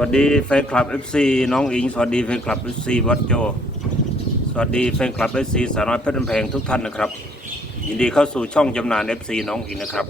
วัสดีแฟนคลับ FC น้องอิง สวัสดีแฟนคลับ FC วัดโจ สวัสดีแฟนคลับ FC สาวน้อยเพชรแพงทุกท่านนะครับ ยินดีเข้าสู่ช่องจำหนาน FC น้องอิงนะครับ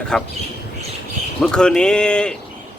นะครับ เมื่อคืนนี้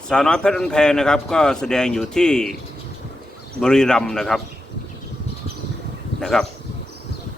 สาวน้อยเพชรแพงนะครับ ก็แสดงอยู่ที่บรีรัมนะครับนะครับ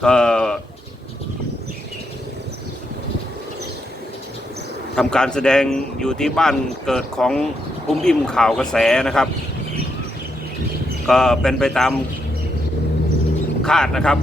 ก็ ทำการแสดงอยู่ที่บ้านเกิดของปุ้มพิมข่าวกระแสนะครับ ก็เป็นไปตามคาดนะครับ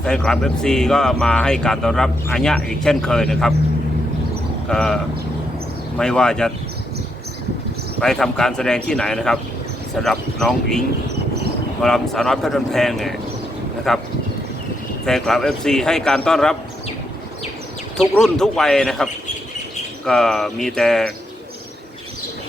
แฟนคลับ FC ก็มาให้การต้อนรับอัญญะอีกเช่นเคยนะครับก็ไม่ว่าจะไปทำการแสดงที่ไหนนะครับสำหรับน้องอิงมอลำสาวน้อยเพชรนแพงเนี่ยนะครับแฟนคลับ FC ให้การต้อนรับทุกรุ่นทุกวัยนะครับ ก็มีแต่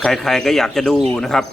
ใครๆก็อยากจะดูนะครับ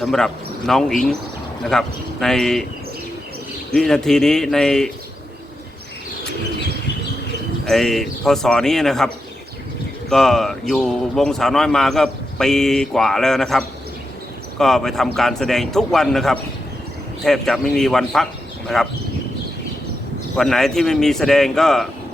สำหรับน้องอิงนะครับ ในวินาทีนี้ในไอ้พศนี้นะครับ ก็อยู่วงสาวน้อยมาก็ปีกว่าแล้วนะครับ ก็ไปทำการแสดงทุกวันนะครับ แทบจะไม่มีวันพักนะครับ วันไหนที่ไม่มีแสดงก็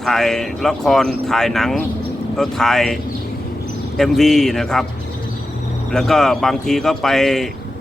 ถ่ายละครถ่ายหนังแล้วถ่าย MV นะครับ แล้วก็บางทีก็ไป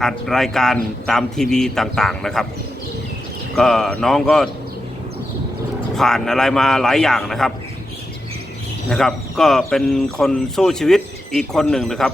อัดรายการตามทีวีต่างๆนะครับ ก็น้องก็ผ่านอะไรมาหลายอย่างนะครับนะครับ ก็เป็นคนสู้ชีวิตอีกคนหนึ่งนะครับ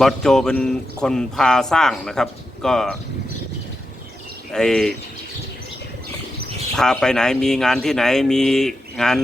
บอสโจเป็นคนพาสร้างนะครับ ก็ไอพาไปไหนมีงานที่ไหนมีงาน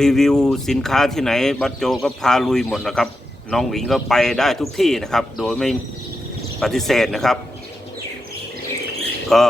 รีวิวสินค้าที่ไหนบัตโจก็พาลุยหมดนะครับ น้องหญิงก็ไปได้ทุกที่นะครับ โดยไม่ปฏิเสธนะครับ ก็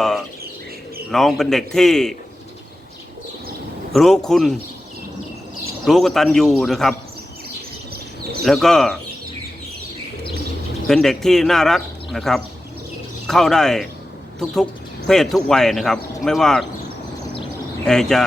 น้องเป็นเด็กที่ รู้คุณ รู้กตัญญูนะครับ แล้วก็ เป็นเด็กที่น่ารักนะครับ เข้าได้ทุกๆเพศทุกวัยนะครับ ไม่ว่าจะ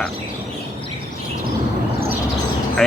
ไอ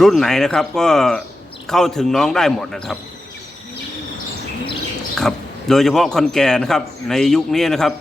รุ่นไหนนะครับ ก็เข้าถึงน้องได้หมดนะครับ ครับ โดยเฉพาะคนแก่นะครับ ในยุคนี้นะครับ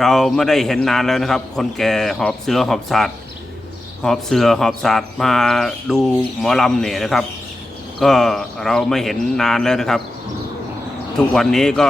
เราไม่ได้เห็นนานแล้วนะครับ คนแก่หอบเสือหอบศาสตร์หอบเสือหอบศาสตร์มาดูหมอลำเนี่ยนะครับ ก็เราไม่เห็นนานแล้วนะครับ ทุกวันนี้ก็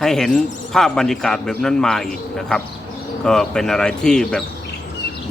ให้เห็นภาพบรรยากาศแบบนั้นมาอีกนะครับ ก็เป็นอะไรที่แบบ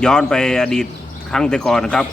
ย้อนไปอดีตครั้งแต่ก่อนนะครับ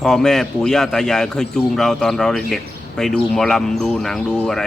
พ่อแม่ปู่ย่าตายายเคยจูงเราตอนเราเด็กๆไปดูหมอลำดูหนังดูอะไร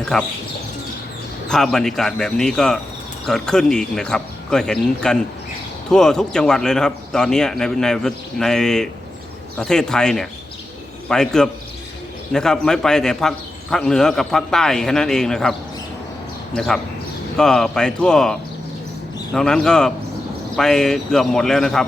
นะครับ ภาพบรรยากาศแบบนี้ก็เกิดขึ้นอีกนะครับ ก็เห็นกันทั่วทุกจังหวัดเลยนะครับ ตอนนี้ในในในประเทศไทยเนี่ยไปเกือบนะครับไม่ไปแต่ภาคภาคเหนือกับภาคใต้แค่นั้นเองนะครับนะครับ ก็ไปทั่วนอกนั้นก็ ไปเกือบหมดแล้วนะครับ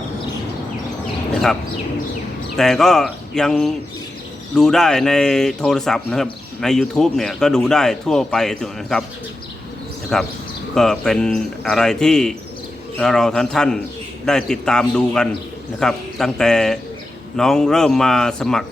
นะครับ แต่ก็ยังดูได้ในโทรศัพท์นะครับ ใน YouTube เนี่ยก็ดูได้ทั่วไปนะครับนะครับ ก็เป็นอะไรที่เราท่านท่านได้ติดตามดูกันนะครับ ตั้งแต่น้องเริ่มมาสมัคร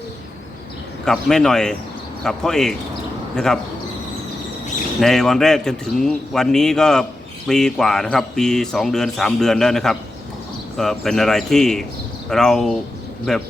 กับแม่หน่อยกับพ่อเอกนะครับ ในวันแรกจนถึงวันนี้ก็ ปีกว่านะครับ ปี 2 เดือน 3 เดือนแล้วนะครับก็เป็นอะไรที่เราแบบ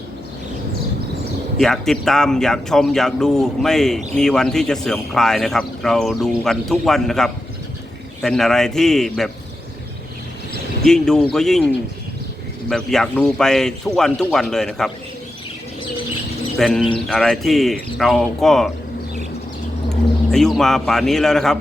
อยากติดตามอยากชมอยากดูไม่มีวันที่จะเสื่อมคลายนะครับ เราดูกันทุกวันนะครับ เป็นอะไรที่แบบยิ่งดูก็ยิ่งแบบอยากดูไปทุกวันทุกวันเลยนะครับ เป็นอะไรที่เราก็อายุมาป่านนี้แล้วนะครับ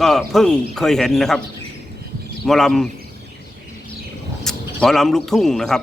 ก็เพิ่งเคยเห็นนะครับหมอลำหมอลำลูกทุ่งนะครับ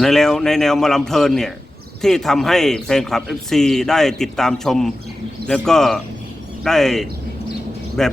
ในแนวในแนวหมอลำเพลินเนี่ยที่ทำให้แฟนคลับ FC ได้ติดตามชม แล้วก็ได้แบบ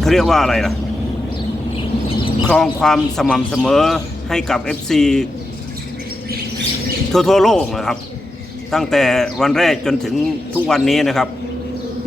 เขาเรียกว่าอะไรล่ะ ครองความสม่ำเสมอให้กับ FC ทั่วทั่วโลกนะครับ ตั้งแต่วันแรกจนถึงทุกวันนี้นะครับ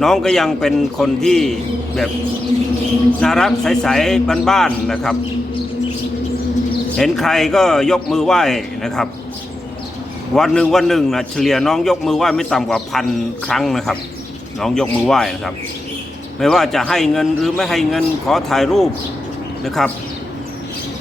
น้องก็ยังเป็นคนที่แบบน่ารักใสๆบ้านๆนะครับ เห็นใครก็ยกมือไหว้นะครับ วันหนึ่งวันหนึ่งนะเฉลี่ยน้องยกมือไหว้ไม่ต่ำกว่าพันครั้งนะครับ น้องยกมือไหว้นะครับ ไม่ว่าจะให้เงินหรือไม่ให้เงินขอถ่ายรูปนะครับ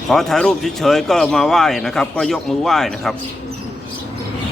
ขอถ่ายรูปเฉยๆก็มาไหว้นะครับ ก็ยกมือไหว้นะครับ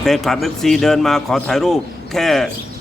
แฟนคลับเอฟซีเดินมาขอถ่ายรูปแค่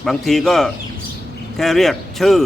บางทีก็ แค่เรียกชื่อ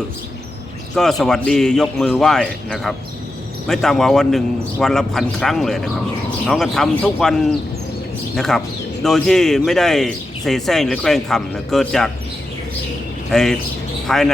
ก็สวัสดียกมือไหว้นะครับ ไม่ต่ำกว่าวันหนึ่งวันละพันครั้งเลยนะครับ น้องก็ทำทุกวันนะครับ โดยที่ไม่ได้เสแสร้งหรือแกล้งทำนะเกิดจากไอ้ภายใน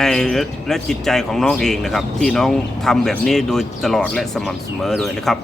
และจิตใจของน้องเองนะครับ ที่น้องทำแบบนี้โดยตลอดและสม่ำเสมอเลยนะครับ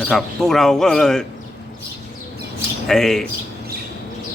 นะครับ พวกเราก็เลยไอ้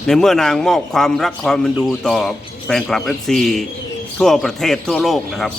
ในเมื่อนางมอบความรักความมันดูต่อแฟนคลับ FC ทั่วประเทศทั่วโลกนะครับ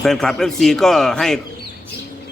แฟนคลับ FC ก็ให้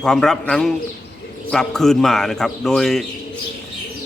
ความรับนั้นกลับคืนมานะครับ โดย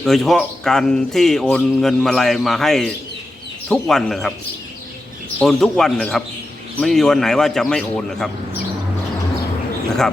โดยเฉพาะการที่โอนเงินมาลัยมาให้ทุกวันนะครับ โอนทุกวันนะครับ ไม่มีวันไหนว่าจะไม่โอนนะครับนะครับ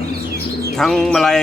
ทั้งมาลัย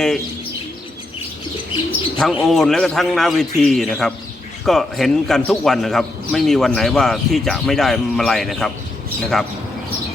ทั้งโอนแล้วก็ทั้งนาเวทีนะครับ ก็เห็นกันทุกวันนะครับ ไม่มีวันไหนว่าที่จะไม่ได้มาลัยนะครับ นะครับ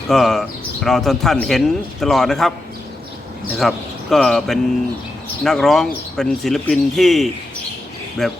ก็เราท่านท่านเห็นตลอดนะครับนะครับ ก็เป็นนักร้องเป็นศิลปินที่แบบ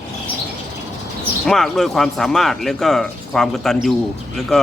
มากด้วยความสามารถแล้วก็ความกตัญญูแล้วก็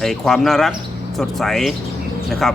ไอความน่ารักสดใสนะครับ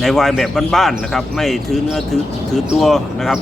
ในวัยแบบบ้านๆนะครับ ไม่ถือเนื้อถือถือตัวนะครับ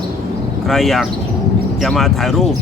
ใครอยากจะมาถ่ายรูป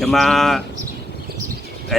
จะมาไอ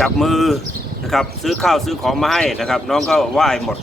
จับมือ นะครับซื้อข้าวซื้อของมาให้นะครับ น้องก็ไหว้หมด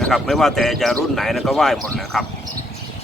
นะครับ ไม่ว่าแต่จะรุ่นไหนนะก็ไหว้หมดนะครับ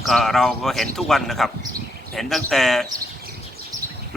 ก็เราก็เห็นทุกวันนะครับ เห็นตั้งแต่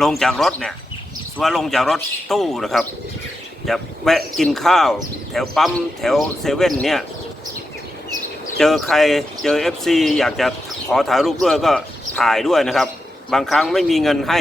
ลงจากรถเนี่ยสว่าลงจากรถตู้นะครับจะแวะกินข้าว แถวปั๊มแถวเซเว่นเนี่ยเจอใครเจอ FC อยากจะขอถ่ายรูปด้วยก็ถ่ายด้วยนะครับ บางครั้งไม่มีเงินให้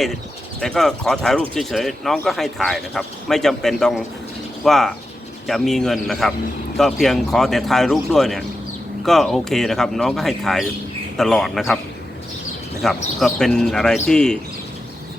แต่ก็ขอถ่ายรูปเฉยๆน้องก็ให้ถ่ายนะครับ ไม่จำเป็นต้อง ว่าจะมีเงินนะครับ ก็เพียงขอแต่ถ่ายรูปด้วยเนี่ย ก็โอเคนะครับ น้องก็ให้ถ่ายตลอดนะครับนะครับ ก็เป็นอะไรที่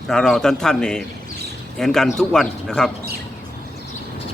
เราเราท่านท่านๆนี่เห็นกันทุกวันนะครับ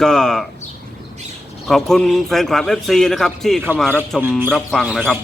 ก็ขอบคุณแฟนคลับ FC นะครับที่เข้ามารับชมรับฟังนะครับ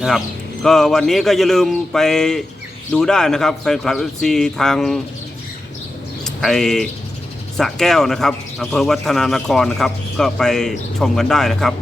นะครับ ก็วันนี้ก็อย่าลืมไปดูได้นะครับ แฟนคลับ FC ทางไอ ระแก้วนะครับอำเภอวัฒนานครนะครับ ก็ไปชมกันได้นะครับ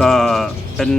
ก็เป็น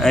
ไอ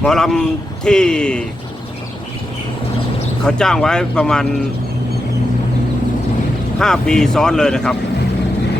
หมอลำที่เขาจ้างไว้ประมาณ 5 ปีซ้อนเลยนะครับ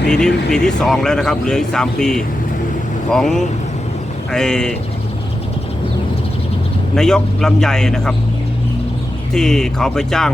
ปีนี้ปีที่ 2 แล้วนะครับ เหลืออีก 3 ปีของไอ นายกลำใหญ่นะครับ ที่เขาไปจ้าง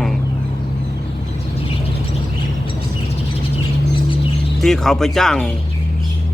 ที่เขาไปจ้าง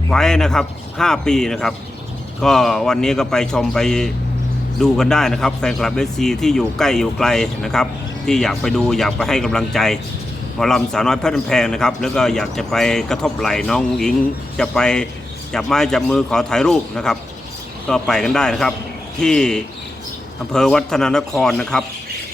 ไว้นะครับ5ปีนะครับ ก็วันนี้ก็ไปชมไปดูกันได้นะครับแฟนคลับเอซีที่อยู่ใกล้อยู่ไกลนะครับ ที่อยากไปดูอยากไปให้กำลังใจหมอลำสาวน้อยเพชรแพงนะครับ แล้วก็อยากจะไปกระทบไหล่น้องหญิงจะไปจับไม้จับมือขอถ่ายรูปนะครับ ก็ไปกันได้นะครับที่ อำเภอวัฒนานครนะครับ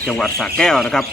จังหวัดสระแก้วนะครับ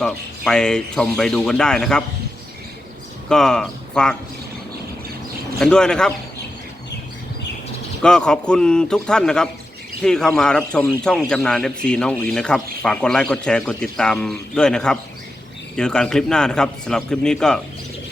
ก็ไปชมไปดูกันได้นะครับ ก็ฝากกันด้วยนะครับ ก็ขอบคุณทุกท่านนะครับ ที่เข้ามารับชมช่องจำนาน FC น้องอุ๋ยนะครับ ฝากกดไลค์กดแชร์กดติดตามด้วยนะครับ เจอกันคลิปหน้านะครับสำหรับคลิปนี้ก็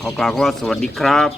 ขอกล่าวว่าสวัสดีครับ